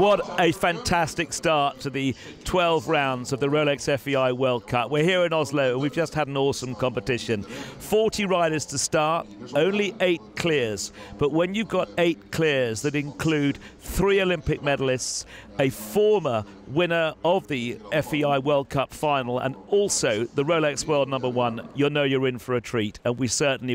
What a fantastic start to the 12 rounds of the Rolex FEI World Cup. We're here in Oslo and we've just had an awesome competition. 40 riders to start, only eight clears. But when you've got eight clears that include three Olympic medalists, a former winner of the FEI World Cup final, and also the Rolex World number one, you'll know you're in for a treat, and we certainly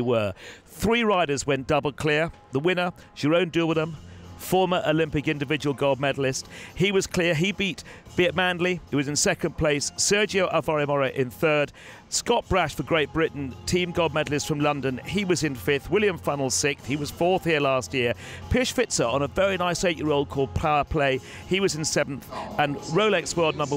were. Three riders went double clear. The winner, Jeroen Dubbeldam, former Olympic individual gold medalist. He was clear. He beat Beat Mandli, who was in second place, Sergio Alvaro in third, Scott Brash for Great Britain, team gold medalist from London, he was in fifth, William Funnell sixth, he was fourth here last year, Pius Schwizer on a very nice eight-year-old called Power Play, he was in seventh, and Rolex World number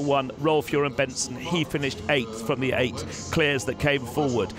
one, Rolf Göran Bengtsson, he finished eighth from the eight clears that came forward.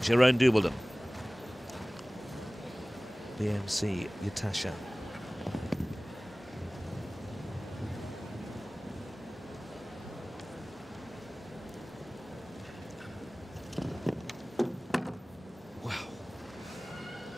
Jeroen Dubbeldam. BMC Utascha.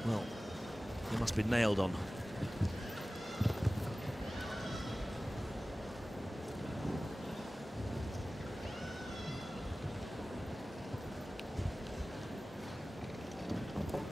Well, he must be nailed on.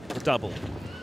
The double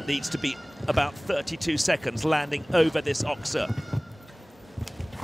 needs to be about 32 seconds landing over this Oxer.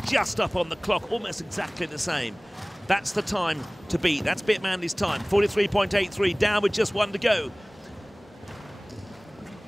Just up on the clock, almost exactly the same. That's the time to beat. That's Beat Mandli's time. 43.83 down with just one to go.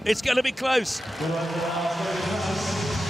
It's going to be close.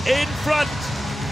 In front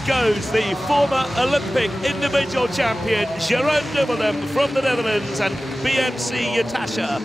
goes the former Olympic individual champion, Jeroen Dubbeldam from the Netherlands and BMC Utascha.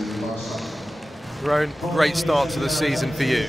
Jeroen, great start to the season for you.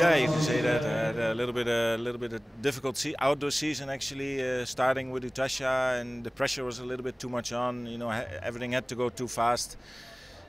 Yeah, you can say that. Uh, a little bit, a little bit of difficult se outdoor season actually, uh, starting with Utascha, and the pressure was a little bit too much on. You know, everything had to go too fast.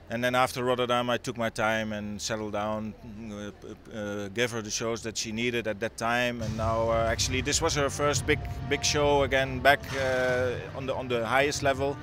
And then after Rotterdam, I took my time and settled down, uh, uh, gave her the shows that she needed at that time. And now, uh, actually, this was her first big, big show again, back uh, on the on the highest level.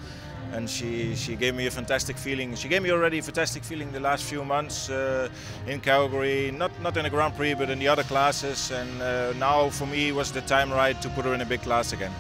And she she gave me a fantastic feeling. She gave me already a fantastic feeling the last few months uh, in Calgary, not not in the Grand Prix, but in the other classes. And uh, now, for me, was the time right to put her in a big class again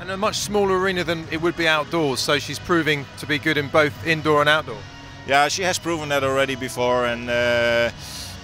and a much smaller arena than it would be outdoors. So she's proving to be good in both indoor and outdoor. Yeah, she has proven that already before, and uh,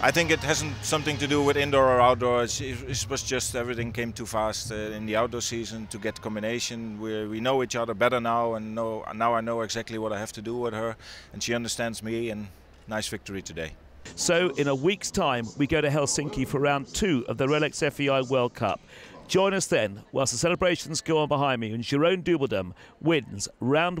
I think it hasn't something to do with indoor or outdoor. It's, it was just everything came too fast uh, in the outdoor season to get combination. We we know each other better now, and know now I know exactly what I have to do with her, and she understands me. And nice victory today. So, in a week's time, we go to Helsinki for round two of the Rolex FEI World Cup. Join us then whilst the celebrations go on behind me and Jeroen Dubbeldam wins round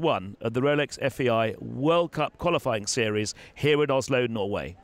one of the Rolex FEI World Cup qualifying series here in Oslo, Norway.